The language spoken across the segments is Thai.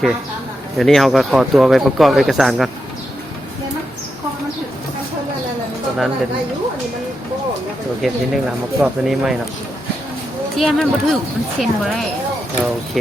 เค เดี๋ยวนี้เราก็ขอตัวไปประกอบเอกสารก่อนตอนนั้นเป็นตัวเข็มนิดนึงละประกอบตัวนี้ไม่เนาะเทียมันบ่ถึกมันเซ็นบ่ได้โอเค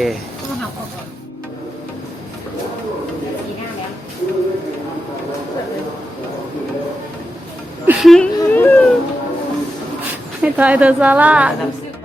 ไม่ทายเธอซาร่า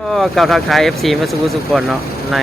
ก็กล่าวทักทาย FC มาสุกุสุกคนเนาะใน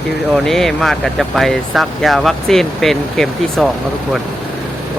คลิปวิดีโอนี้มาดก็จะไปซักยาวัคซีนเป็นเข็มที่สองเนาะทุกคน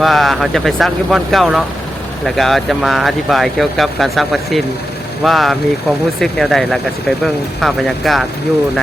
ว่าเขาจะไปซักที่บ้านเก้าเนาะแล้วก็จะมาอธิบายเกี่ยวกับการซักวัคซีนว่ามีความรู้สึกแนวใดแล้วก็สิไปเบิ่งภาพบรรยากาศอยู่ใน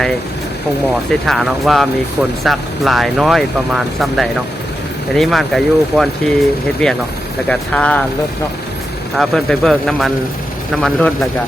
ห้องหมอเสถาเนาะว่ามีคนซักหลายน้อยประมาณซ้ำใดเนาะอันนี้มันก็อยู่ก่อนที่เฮ็ดเวียกเนาะแล้วก็ท่ารถเนาะพาเพิ่นไปเบิกน้ำมันน้ำมันรถแล้วก็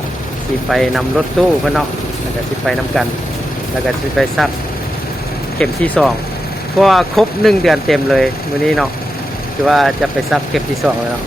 สิไปนำรถตู้เพิ่นเนาะแล้วก็สิไปนํกัน แล้วก็สิไปซักเข็มที่สองเพราะว่าครบหนึ่งเดือนเต็มเลยมื้อนี้เนาะคือว่าจะไปซักเข็มที่สองแล้วเนาะ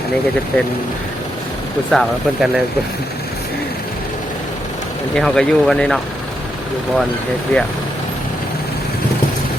อันนี้ก็จะเป็นผู้สาวเพื่อนกันเลยวันนี้เขาก็อยู่วันนี้เนาะอยู่บอนเฮดเวีย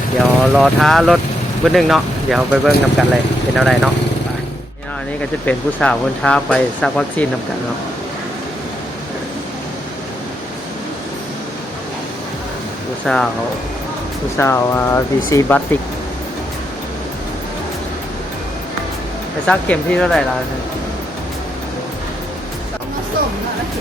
เดี๋ยวรอท้ารถเบอร์หนึ่งเนาะเดี๋ยวไปเบิ่งนำกันเลยเป็นอะไรเนาะนี่เนาะอันนี้ก็จะเป็นผู้สาวคนท้าไปซักวัคซีนนำกันเนาะ ผู้ สาวผู้สาวอ่า VC บัติก ไปซักเข็มที่เท่าไหร่ล่ะ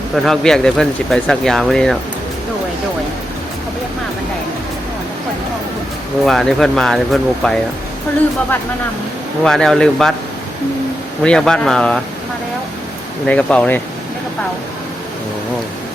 เพิ่นฮอกเบียกเดี๋ยวเพิ่นสิไปซักยามื้อนี้เนาะโดยโดยเขาไปเรียกมาบันไดนะก่อนทุกคนห้องเมื่อวานนี้เพิ่นมาเดี๋ยวเพิ่นบ่ไปเนาะเขาลืมเอาบัตรมานเมื่อวานนี้เอาลืมบัตรมื้อนี้เอาบัตรมาเหรอำมาแล้วอยู่ในกระเป๋านี่ในกระเป๋าโอ้โห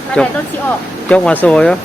บันจไดกรถสิออกจกมาโซอยู่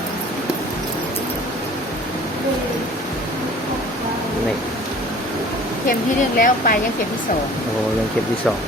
นี่ เข็มที่หนึ่งแล้วไปยังเข็มที่สองโอ้โหยังเข็มที่สอง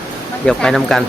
เดี๋ยวไปนำกัน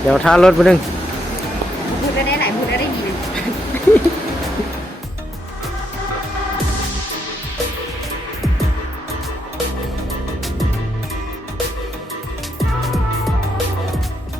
เดี๋ยวท่ารถมื้อนึงพูดได้ได้หลายพูดได้ได้ดี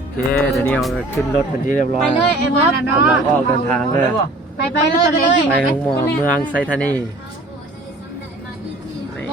โอเคเดี๋ยวนี้เราขึ้นรถเป็นที่เรียบร้อยไปเลยไอ้บอสกำลังออกเดินทางเลยไปไปเลยไปเลยไปของหมอเมืองไซธานีนี่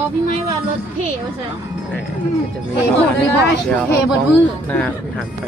บอกพี่ไม้ว่ารถเพ่ว่าซะนี่จะมีเทหมดเลยบ่เดี๋ยวเทหมดมือ หน้าหันไป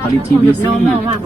ผลิตทีวีซี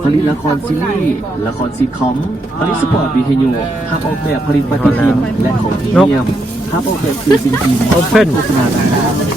ผลิตละครซีรีส์ละครซีคอมผลิตสปอร์ตวิทยุภาพออกแบบผลิตปฏิทินและของพรีเมียมภาพออกแบบคือสิ่งที่โอเพ่นโฆษณาต่ง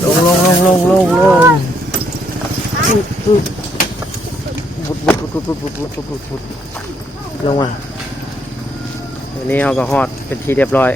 ลงลงลงลงลงลงลงมาวันนี้เอากระหอดเป็นทีเรียบร้อย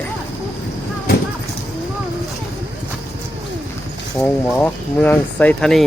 โรงหมอเมืองไซทานี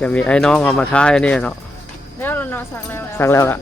ก็มีไอ้น้องเอามาท้ายอันนี่เนาะแล้วเรานอนสักแล้วสักแล้วล่ะ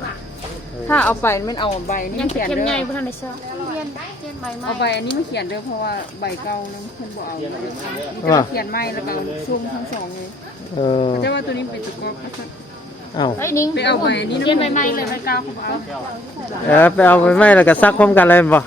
ถ้าเอาไปมันเอาใบนี่ยังเขียนเข็มเด้ใหญ่อบ่ทันได้ซ่อมเรียนเรียนใบไม้เอาใบอันนี้ไม่เขียนเด้อเพราะว่าใบเก่านั้นเพิ่นบ่เอามันจะเขียนไม่แล้วก็เอาช่วงทั้งสองเลยเออแต่ว่าตัวนี้เป็นตัวกอบก็สักเอ้าเฮ้ยนิ้งไปเอาใบนี้นะเรียนใบไม้เลยใบเก่าเขาบ่เอาเออไปเอาไปไหมแล้วก็ซักพร้อมกันเลยบ่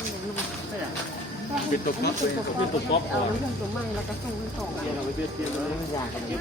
เป็นตัวก๊อปเป็นตกวก๊อปก่อนเรื่องตัวไม่แล้วก็ส่งต่อเเราไปเทียบเทียบแล้วอยากเทียบ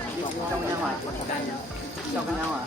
จ้างยัหวะจ้องยังหวะ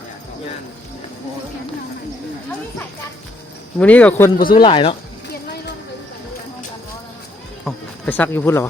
วันนี้กับคนปุสู้หลายเนาะไปซักอยู่พุ่นหรอ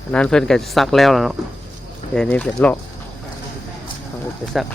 ไนั้นเพื่อนก็ซักแล้วเนาะเดี๋ยวนี้เป็นรอบเอาไปซัก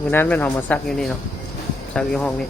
มือนั้นเป็นเอามาซักอยู่นี่เนาะซักอยู่ห้องนี้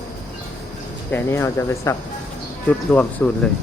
แต่อันนี้เราจะไปซักจุดรวมศูนย์เลย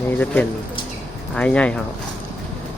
นี่จะเป็นไอ้ใหญ่ครับ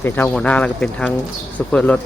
เป็นทั้งหัวหน้าแล้วก็เป็นทั้งซูเปอร์รถ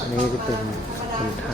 อันนี้จะเป็นคนท่า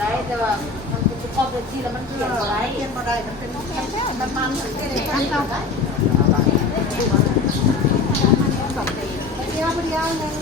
ได้แต่ว่ามันเป็นข้อเป็นที่แล้วมันเปลี่ยนอะไรเปลี่ยนอะไรมันเป็นแข็งแค่มันมันเหมือนกันเลยมันเข้ากันเดียวเดียวเลย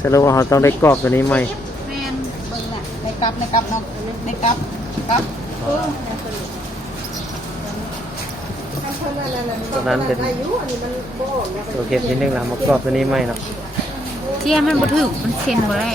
สรุปว่าเราต้องได้กรอบตัวนี้ไหมแมนเบิ่งน่ะในกับในกับน้องในกับกับเออตัวนั้นเป็นตัวเก็บที่นึ่งแล้วมากรอบตัวนี้ไหมเนาะ เที่ยมันบ่ถึกมันเซ็นบ่ได้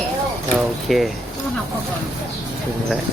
โอเคต้องหักออกก่อนถึงแล้ว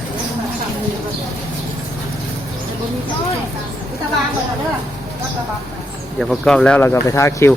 ตะบางหมดแล้วเด้อวัดตะบางเดี๋ยวประกอบแล้วเราก็ไปท่าคิว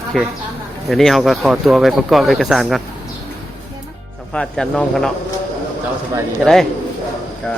โอเค เดี๋ยวนี้เราก็ขอตัวไปประกอบเอกสารก่อน สัมภาษณ์จันน้องกันเนาะเจ้าสบายดีจะได้ก็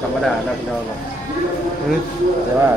ธรรมดานะพี่น้องเนาะอืม แต่ว่า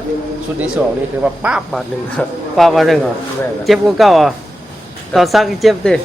ชุดที่สองนี่คือว่าป้าบบาทหนึ่งครับป้าวันหนึ่งเหรอแม่นเจ็บกูเก้าเหรอะตอนซักเจ็บดิ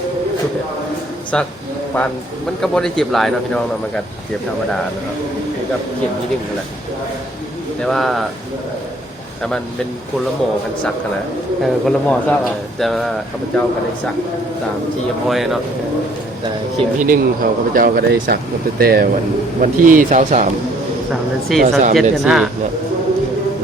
สักปานมันก็บ่ได้เจ็บหลายเนาะพี่น้องเนาะมันก็เจ็บธรรมดานะครับคือกับเข็มที่หนึ่งนั่นแหละแต่ว่าแต่มันเป็นคนละหมอกันสักนะเออคนละหมอซักเหรอแต่ว่าข้าพเจ้าก็ได้สักตามที่อำห้อยเนาะแต่เข็มที่หนึ่งเขาข้าพเจ้าก็ได้สักตั้งแต่วันวันที่สาวสาม สามเดือนสี่สามเจ็ดเดือนห้าเนาะ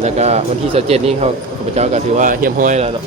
แล้วก็วันที่27นี่เขาข้าพเจ้าก็ถือว่าเฮียมห้อยแล้วเนาะ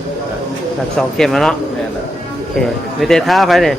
หลักสองเข็มแล้วเนาะแม่นละโอเคมีแต่ท่าไปเนี่ย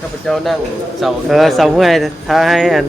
ข้าพเจ้านั่งเสาเออเสาเมื่อยท่าให้อัน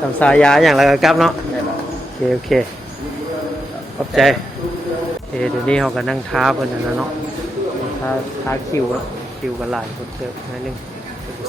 ทำสายยาอย่างไรก็กลับเนาะแม่นละโอเคโอเคขอบใจเอเดี๋ยวนี้เขาก็นั่งท้าเพิ่นนั่นนะเนาะท้าท้าคิวอะคิวกันหลายคนเติบหนิดนึง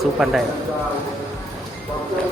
สู้ปันได้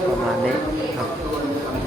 ประมาณนี้ครับเ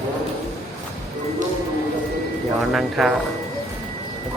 ดี๋ยวนั่งท่า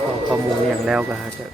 ขอข้อมูลอย่างแล้วก็จะ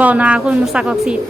บ่นาคนสักวัคซีน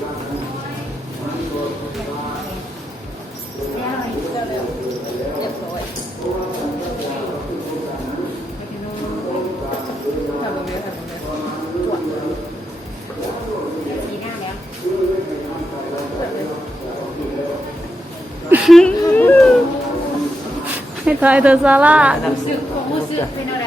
ให้ทายเธอซาร่ารู้สึกความรู้สึกเป็นอะไร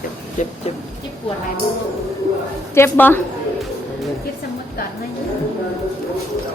เจ็บเจ็บเจ็บปวดอะไรบ้างเจ็บบ่เจ็บสมุดก่อนเลย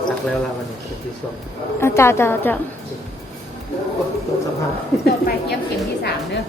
สักแล้วละมันนี้เป็นที่สองอาจารย์จ้าจ้าต้องสัมภาษณ์ต่อไปเยี่ยมเข็มที่สามเนอะ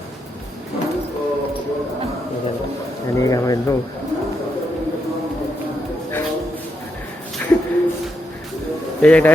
อันนี้ก็เป็นลูกเป็นยังไง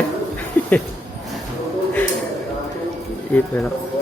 อีบเลยเนาะ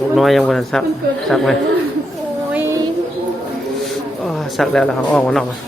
ลูกน้อยยังวันสักสักไหมโอ้ยอ๋อสักแล้วแล้วเขาออกมาหน่อย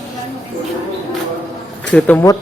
คือตัวมด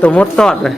ตัวมดตอดเลย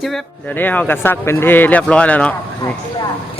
จิ๊บเว็บเดี๋ยวนี้เขาก็ซักเป็นที่เรียบร้อยแล้วเนาะนี่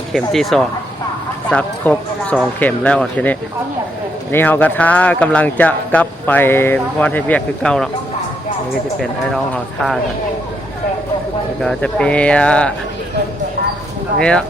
เข็มที่สอง ซักครบสองเข็มแล้วทีนี้นนี้เขากระทากำลังจะกลับไปวันเทศเวียกคือเก่าเนาะนี่ก็จะเป็นไอ้น้องเขาท่ากันแล้วก็จะเป็นนี่เนาะ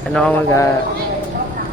ไอ้น้องมันก็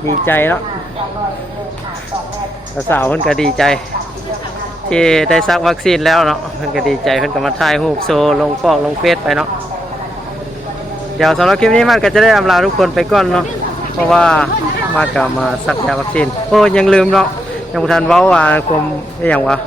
ดีใจเนาะสาวเพิ่นก็ดีใจ ที่ได้ซักวัคซีนแล้วเนาะเพิ่นก็ดีใจเพิ่นก็มาถ่ายรูปโซลงฟอกลงเฟซไปเนาะเดี๋ยวสำหรับคลิปนี้มันก็จะได้อำลาทุกคนไปก่อนเนาะ เพราะว่ามากับมาสักยาวัคซีนโอ้ยังลืมเนาะยังบ่ทันเว้าว่าความอย่างวะ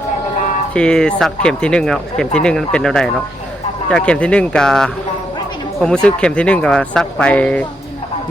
ที่ซักเข็มที่หนึ่งเนาะเข็มที่หนึ่งนั้นเป็นอะไรเนาะจากเข็มที่หนึ่งกับความรู้สึกเข็มที่หนึ่งกับซักไป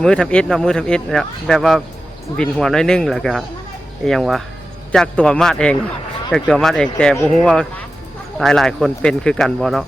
มือทำอิฐเนาะมือทำอิฐเนี่ยแบบว่าบินหัวน้อยนึงแล้วก็อหยังวะจากตัวมาดเองจากตัวมาดเองแต่บ่ฮู้ว่าหลายหลายคนเป็นคือกันบ่เนาะ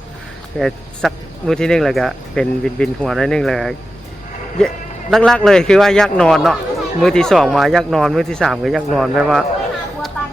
แต่สักมือที่หนึ่งแล้วก็เป็นบินบินหัวน้อยนึงแล้วก็เยอะ ลักๆเลยคือว่ายักนอนเนาะมือที่สองมายักนอน มือที่สามก็ยักนอนแบบว่า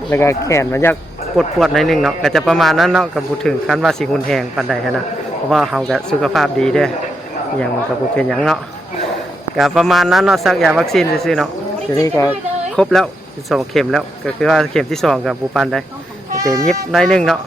แล้วก็แขนมันยักปวดปวดๆหน่อยนึงเนาะก็จะประมาณนั้นเนาะกับพูดถึงคันว่าสิหุนแหงปานใดนะเพราะว่าเฮาก็สุขภาพดีด้ออย่างมันก็บ่เป็นหยังเนาะก็ประมาณนั้นเนาะสักยาวัคซีนซื่อๆเนาะทีนี้ก็ครบแล้วสองเข็มแล้วก็คือว่าเข็มที่สองกับปูปันได้เต็มยิบหน้อยนึงเนาะ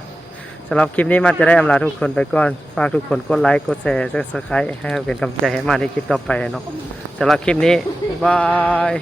สำหรับคลิปนี้มันจะได้อำลาทุกคนไปก่อน ฝากทุกคนกดไลค์ กดแชร์ซับสไครต์ให้เป็นกำลังใจให้มาในคลิปต่อไปเนาะสำหรับคลิปนี้บ๊ายบาย